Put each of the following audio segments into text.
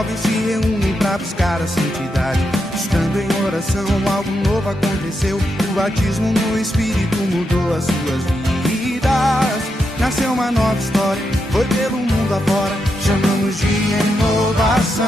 jovens se reúnem para buscar a santidade. Estando em oração, algo novo aconteceu. O batismo no Espírito mudou as suas vidas. Nasceu uma nova história, foi pelo mundo afora. Chamamos de inovação.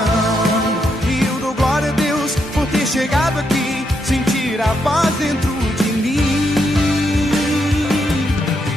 E eu dou glória a Deus por ter chegado aqui, sentir a paz dentro de mim.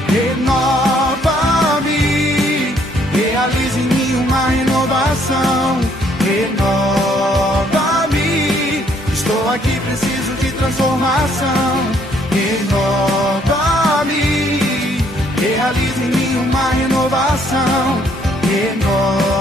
Renova-me, realize em mim uma renovação. Renova-me, estou aqui, preciso de transformação. Renova-me, realize em mim uma renovação. Renova-me,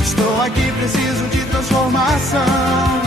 estou aqui, preciso de transformação.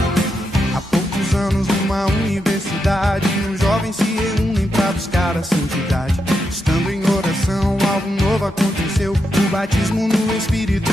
Há poucos anos, numa universidade, os jovens se reúnem para buscar a santidade. Estando em oração, algo novo aconteceu. O batismo no Espírito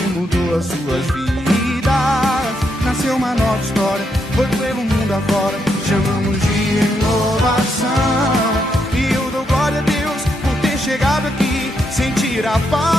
as suas vidas. Nasceu uma nova história, foi pelo mundo afora, chamamos de inovação. E eu dou glória a Deus por ter chegado aqui, sentir a paz.